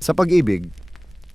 Sa pag-ibig,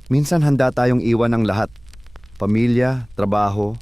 minsan handa tayong iwan ng lahat. Pamilya, trabaho,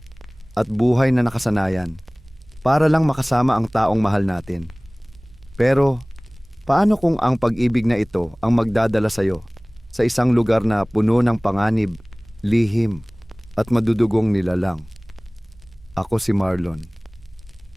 at buhay na nakasanayan para lang makasama ang taong mahal natin. Pero, paano kung ang pag-ibig na ito ang magdadala sa'yo sa isang lugar na puno ng panganib, lihim, at madudugong nilalang? Ako si Marlon.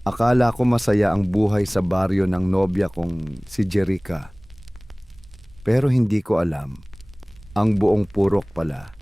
Akala ko masaya ang buhay sa baryo ng nobya kong si Jerica. Pero hindi ko alam, ang buong purok pala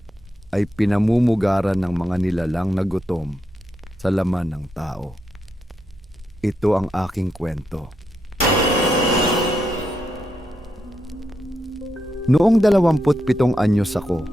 ay pinamumugaran ng mga nilalang na gutom sa laman ng tao. Ito ang aking kwento. Noong 27 anyos ako,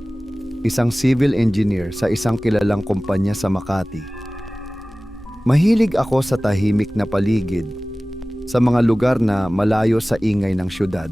isang civil engineer sa isang kilalang kumpanya sa Makati. Mahilig ako sa tahimik na paligid, sa mga lugar na malayo sa ingay ng syudad.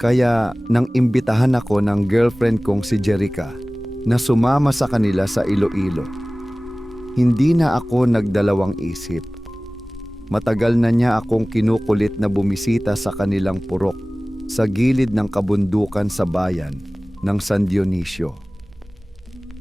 Kaya nang imbitahan ako ng girlfriend kong si Jerica na sumama sa kanila sa Iloilo. Hindi na ako nagdalawang isip. Matagal na niya akong kinukulit na bumisita sa kanilang purok sa gilid ng kabundukan sa bayan ng San Dionisio.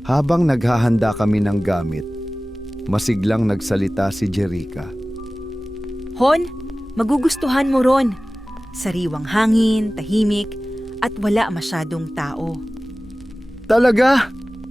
Habang naghahanda kami ng gamit, masiglang nagsalita si Jerica. Hon, magugustuhan mo ron. Sariwang hangin, tahimik, at wala masyadong tao. Talaga?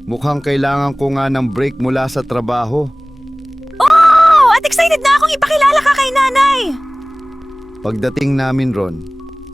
Mukhang kailangan ko nga ng break mula sa trabaho. Oh! At excited na akong ipakilala ka kay nanay! Pagdating namin ron,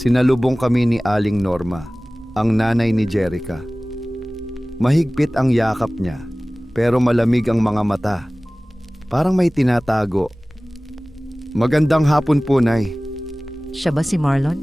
sinalubong kami ni Aling Norma, ang nanay ni Jerica. Mahigpit ang yakap niya, pero malamig ang mga mata. Parang may tinatago. Magandang hapon po, Nay. Siya ba si Marlon?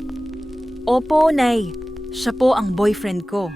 Opo, Nay. Siya po ang boyfriend ko.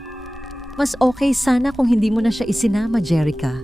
Mas okay sana kung hindi mo na siya isinama, Jerica.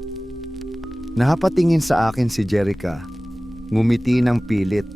Napatingin sa akin si Jerica. Ngumiti ng pilit.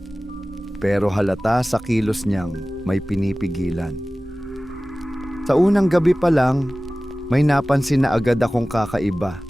Pero halata sa kilos niyang may pinipigilan. Sa unang gabi pa lang, may napansin na agad akong kakaiba.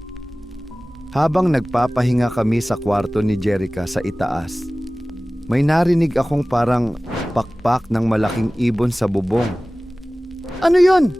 Habang nagpapahinga kami sa kwarto ni Jerica sa itaas, may narinig akong parang pakpak ng malaking ibon sa bubong. Ano yon?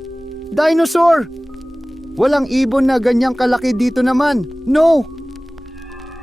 Dinosaur! Walang ibon na ganyang kalaki dito naman. No!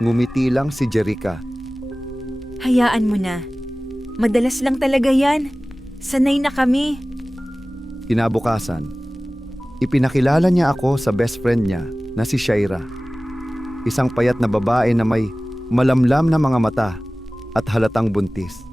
Ngumiti lang si Jerica. Hayaan mo na. Madalas lang talaga yan. Sanay na kami. Kinabukasan, ipinakilala niya ako sa best friend niya na si Shaira. Isang payat na babae na may malamlam na mga mata at halatang buntis.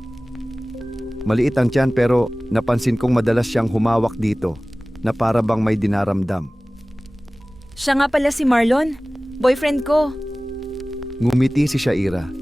Maliit ang tiyan pero napansin kong madalas siyang humawak dito na para bang may dinaramdam. Siya nga pala si Marlon. Boyfriend ko. Ngumiti si Shaira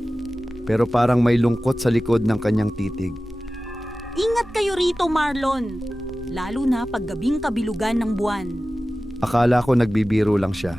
pero parang may lungkot sa likod ng kanyang titig. Ingat kayo rito, Marlon. Lalo na paggabing kabilugan ng buwan. Akala ko nagbibiro lang siya,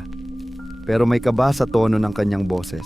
pero may kaba sa tono ng kanyang boses.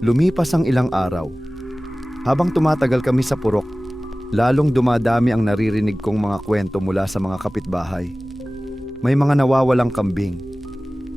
Lumipas ang ilang araw. Habang tumatagal kami sa purok, lalong dumadami ang naririnig kong mga kwento mula sa mga kapitbahay. May mga nawawalang kambing.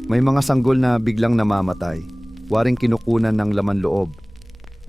May mga sanggol na biglang namamatay, waring kinukunan ng laman loob.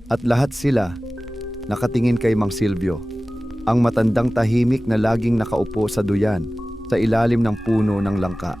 At lahat sila nakatingin kay Mang Silvio, ang matandang tahimik na laging nakaupo sa duyan sa ilalim ng puno ng langka.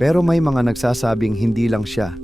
Pero may mga nagsasabing hindi lang siya.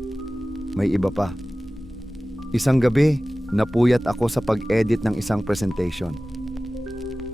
May iba pa. Isang gabi, napuyat ako sa pag-edit ng isang presentation.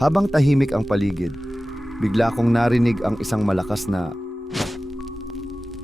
Habang tahimik ang paligid, bigla akong narinig ang isang malakas na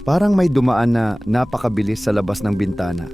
Parang may dumaan na napakabilis sa labas ng bintana.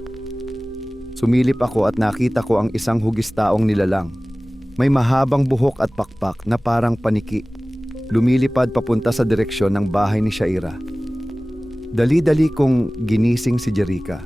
Sumilip ako at nakita ko ang isang hugis taong nilalang. May mahabang buhok at pakpak na parang paniki. Lumilipad papunta sa direksyon ng bahay ni Shaira. Dali-dali kong ginising si Jerica.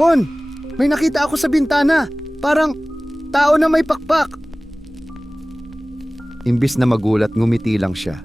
Hon! May nakita ako sa bintana! Parang tao na may pakpak! Imbis na magulat, ngumiti lang siya.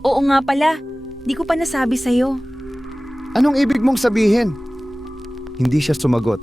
Oo nga pala. Di ko pa nasabi sa'yo. Anong ibig mong sabihin? Hindi siya sumagot.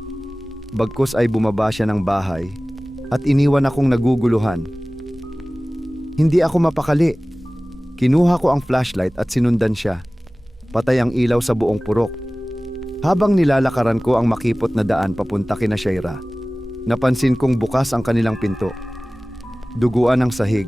Bagkus ay bumaba siya ng bahay at iniwan akong naguguluhan. Hindi ako mapakali. Kinuha ko ang flashlight at sinundan siya. Patay ang ilaw sa buong purok. Habang nilalakaran ko ang makipot na daan papunta kina Shaira, napansin kong bukas ang kanilang pinto. Duguan ang sahig.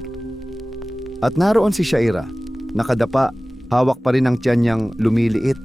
At naroon si Shaira, nakadapa, hawak pa rin ang tiyan niyang lumiliit,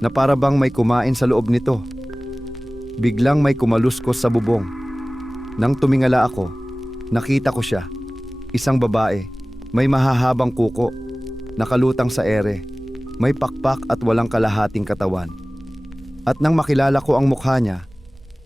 na para bang may kumain sa loob nito. Biglang may kumaluskos sa bubong. Nang tumingala ako, nakita ko siya. Isang babae, may mahahabang kuko, nakalutang sa ere, may pakpak at walang kalahating katawan. At nang makilala ko ang mukha niya,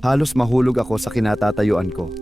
halos mahulog ako sa kinatatayuan ko.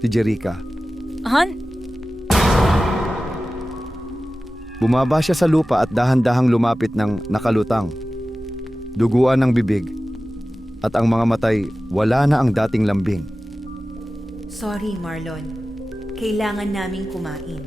Si Jerica. Han, Bumaba siya sa lupa at dahan-dahang lumapit ng nakalutang. Duguan ng bibig. At ang mga matay, wala na ang dating lambing. sorry Marlon. Kailangan naming kumain.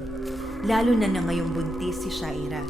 Lalo na na ngayong buntis si Shaira.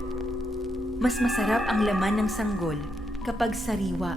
Mas masarap ang laman ng sanggol kapag sariwa.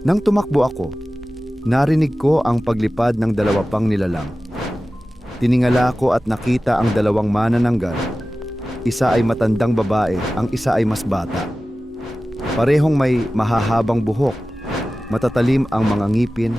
Nang tumakbo ako, narinig ko ang paglipad ng dalawa pang nilalang. Tiningala ko at nakita ang dalawang manananggal. Isa ay matandang babae, ang isa ay mas bata. Parehong may mahahabang buhok, matatalim ang mga ngipin,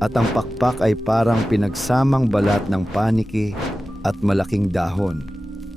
at ang pakpak ay parang pinagsamang balat ng paniki at malaking dahon.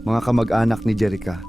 Mga kamag-anak ni Jerica.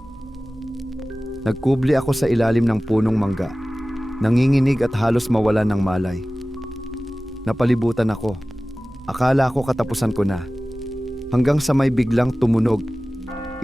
Nagkubli ako sa ilalim ng punong mangga. Nanginginig at halos mawala ng malay. Napalibutan ako. Akala ko katapusan ko na. Hanggang sa may biglang tumunog.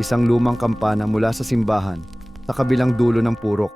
Isang lumang kampana mula sa simbahan sa kabilang dulo ng purok.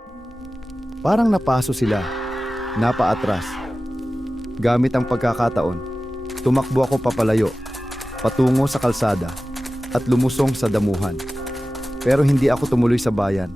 Parang napaso sila. Napaatras. Gamit ang pagkakataon, tumakbo ako papalayo, patungo sa kalsada at lumusong sa damuhan. Pero hindi ako tumuloy sa bayan.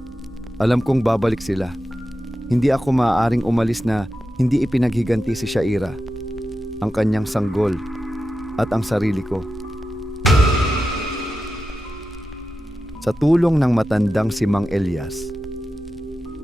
Alam kong babalik sila. Hindi ako maaaring umalis na hindi ipinaghiganti si Shaira, ang kanyang sanggol, at ang sarili ko. Sa tulong ng matandang si Mang Elias,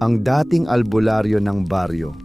ang dating albularyo ng baryo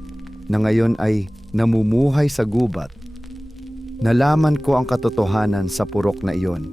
na ngayon ay namumuhay sa gubat, nalaman ko ang katotohanan sa purok na iyon.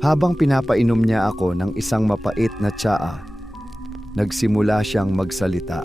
Habang pinapainom niya ako ng isang mapait na tsaa, nagsimula siyang magsalita.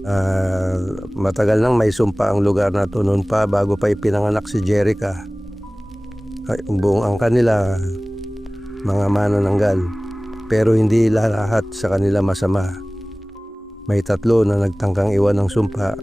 Ah, matagal nang may sumpa ang lugar na to noon pa bago pa ipinanganak si Jerica. Ang buong ang kanila, mga manananggal. Pero hindi lahat sa kanila masama. May tatlo na nagtangkang iwan ng sumpa.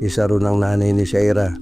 Isa ron ang nanay ni Shaira.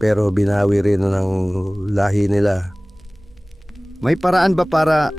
Pero binawi rin ng lahi nila. May paraan ba para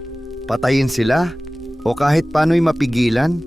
patayin sila? O kahit paano'y mapigilan?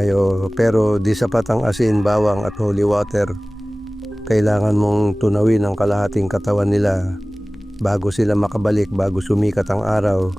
Ayo, pero di sapat ang asin, bawang at holy water. Kailangan mong tunawin ang kalahating katawan nila bago sila makabalik, bago sumikat ang araw.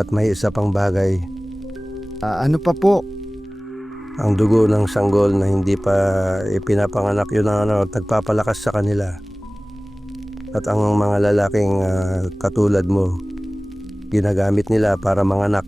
At may isa pang bagay, Ah, ano pa po? ang dugo ng sanggol na hindi pa ipinapanganak yun ang ano, nagpapalakas sa kanila. At ang mga lalaking ah, katulad mo, ginagamit nila para manganak.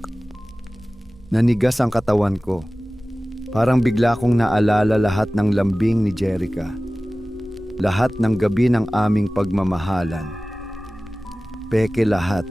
Nanigas ang katawan ko. Parang bigla kong naalala lahat ng lambing ni Jerica. Lahat ng gabi ng aming pagmamahalan. Peke lahat.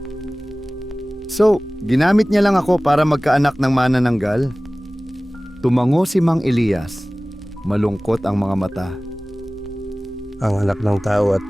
So, ginamit niya lang ako para magkaanak ng manananggal? Tumango si Mang Elias. Malungkot ang mga mata. ang anak ng tao at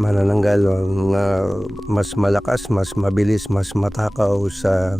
manananggal ang ah, mas malakas, mas mabilis, mas matakaw sa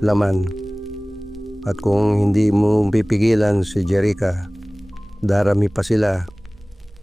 laman. At kung hindi mo pipigilan si Jerica, darami pa sila.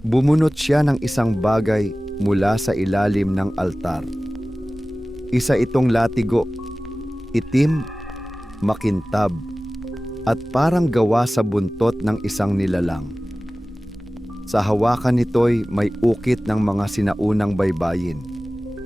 Bumunot siya ng isang bagay mula sa ilalim ng altar. Isa itong latigo, itim, makintab, at parang gawa sa buntot ng isang nilalang. Sa hawakan nito'y may ukit ng mga sinaunang baybayin.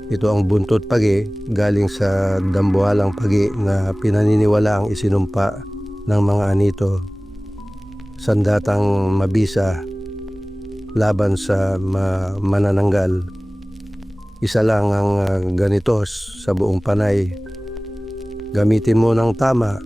Ito ang buntot pagi galing sa dambuhalang pagi na pinaniniwala ang isinumpa ng mga anito. Sandatang mabisa laban sa ma- manananggal. Isa lang ang ah, ganitos sa buong panay. Gamitin mo ng tama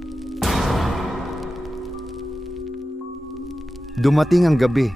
Dumating ang gabi,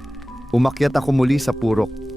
umakyat ako muli sa purok.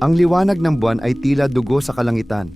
Ang liwanag ng buwan ay tila dugo sa kalangitan.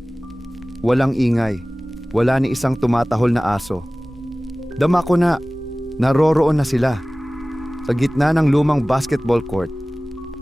Walang ingay, wala ni isang tumatahol na aso. Dama ko na, naroroon na sila. Sa gitna ng lumang basketball court,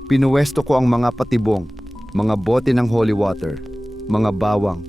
pinuwesto ko ang mga patibong, mga bote ng holy water, mga bawang,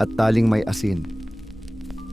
at taling may asin.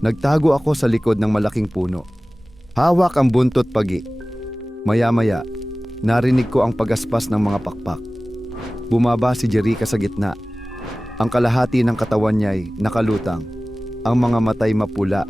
Nagtago ako sa likod ng malaking puno. Hawak ang buntot pagi. Maya-maya, narinig ko ang pagaspas ng mga pakpak. Bumaba si Jerica sa gitna. Ang kalahati ng katawan niya ay nakalutang. Ang mga matay mapula.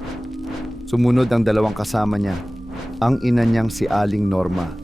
Sumunod ang dalawang kasama niya. Ang ina niyang si Aling Norma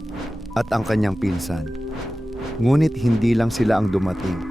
at ang kanyang pinsan. Ngunit hindi lang sila ang dumating.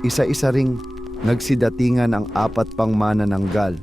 Isa-isa ring nagsidatingan ang apat pang manananggal.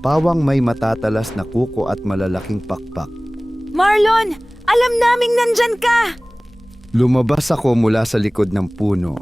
Pawang may matatalas na kuko at malalaking pakpak. Marlon! Alam naming nandyan ka! Lumabas ako mula sa likod ng puno.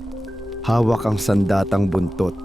Hawak ang sandatang buntot.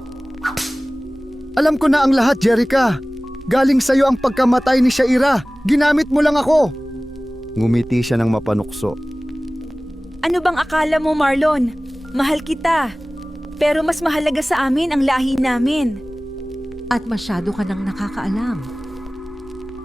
Alam ko na ang lahat, Jerica. Galing sa'yo ang pagkamatay ni Shaira. Ginamit mo lang ako. Ngumiti siya ng mapanukso. Ano bang akala mo, Marlon? Mahal kita. Pero mas mahalaga sa amin ang lahi namin. At masyado ka nang nakakaalam.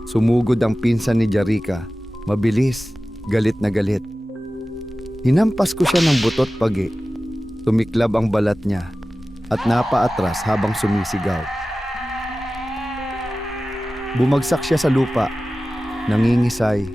Sumugod ang pinsan ni Jerica. Mabilis, galit na galit. Hinampas ko siya ng butot pagi. Tumiklab ang balat niya at napaatras habang sumisigaw. Bumagsak siya sa lupa, nangingisay,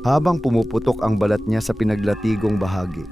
habang pumuputok ang balat niya sa pinaglatigong bahagi.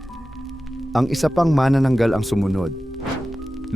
Ang isa pang manananggal ang sumunod.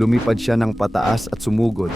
Lumipad siya ng pataas at sumugod.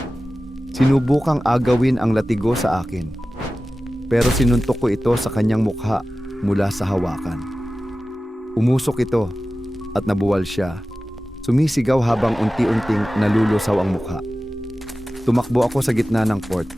Sinubukang agawin ang latigo sa akin. Pero sinuntok ko ito sa kanyang mukha mula sa hawakan. Umusok ito at nabuwal siya. Sumisigaw habang unti-unting nalulusaw ang mukha. Tumakbo ako sa gitna ng port.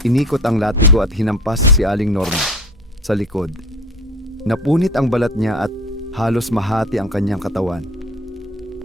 Inikot ang latigo at hinampas si Aling Norma sa likod. Napunit ang balat niya at halos mahati ang kanyang katawan.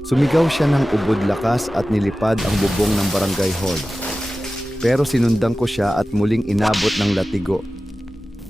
Sumigaw siya ng ubod lakas at nilipad ang bubong ng barangay hall. Pero sinundan ko siya at muling inabot ng latigo.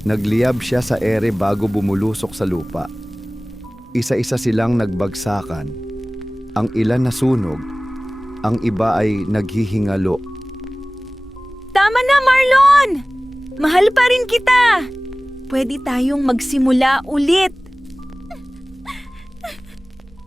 Nagliyab siya sa ere bago bumulusok sa lupa. Isa-isa silang nagbagsakan. Ang ilan nasunog, ang iba ay naghihingalo. Tama na, Marlon! Mahal pa rin kita! Pwede tayong magsimula ulit.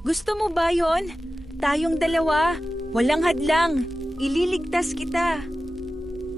Gusto mo ba yon? Tayong dalawa, walang hadlang. Ililigtas kita.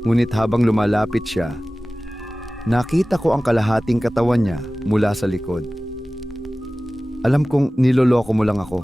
Ngunit habang lumalapit siya, nakita ko ang kalahating katawan niya mula sa likod. Alam kong niloloko mo lang ako.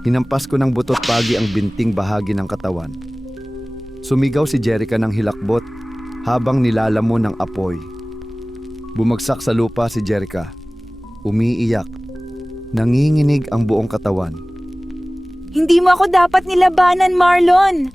Hinampas ko ng butot pagi ang binting bahagi ng katawan. Sumigaw si Jerica ng hilakbot habang nilalamon ng apoy. Bumagsak sa lupa si Jerica. Umiiyak. Nanginginig ang buong katawan. Hindi mo ako dapat nilabanan, Marlon.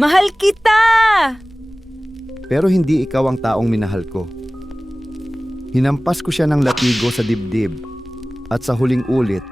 Mahal kita! Pero hindi ikaw ang taong minahal ko. Hinampas ko siya ng latigo sa dibdib at sa huling ulit,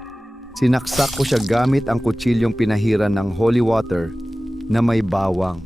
sinaksak ko siya gamit ang kutsilyong pinahiran ng holy water na may bawang.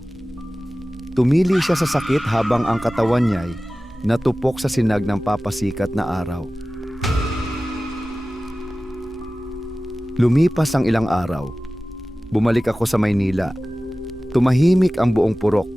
Tumili siya sa sakit habang ang katawan niya ay natupok sa sinag ng papasikat na araw. Lumipas ang ilang araw. Bumalik ako sa Maynila. Tumahimik ang buong purok.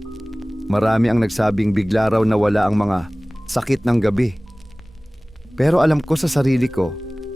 Marami ang nagsabing bigla raw nawala ang mga sakit ng gabi. Pero alam ko sa sarili ko,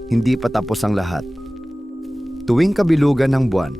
hindi pa tapos ang lahat. Tuwing kabilugan ng buwan,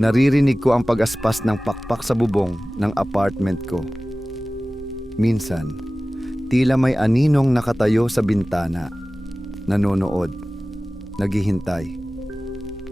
naririnig ko ang pag-aspas ng pakpak sa bubong ng apartment ko. Minsan, tila may aninong nakatayo sa bintana, nanonood, naghihintay.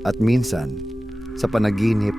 At minsan, sa panaginip,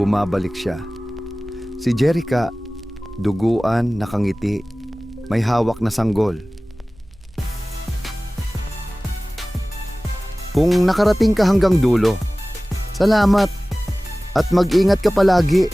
bumabalik siya. Si Jerica, duguan, nakangiti, may hawak na sanggol. Kung nakarating ka hanggang dulo, salamat at mag-ingat ka palagi.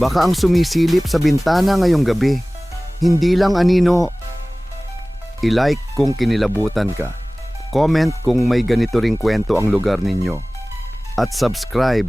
Baka ang sumisilip sa bintana ngayong gabi, hindi lang anino. I-like kung kinilabutan ka. Comment kung may ganito ring kwento ang lugar ninyo. At subscribe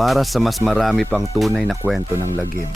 para sa mas marami pang tunay na kwento ng lagim.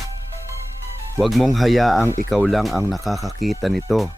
Huwag mong hayaang ikaw lang ang nakakakita nito.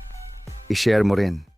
I-share mo rin.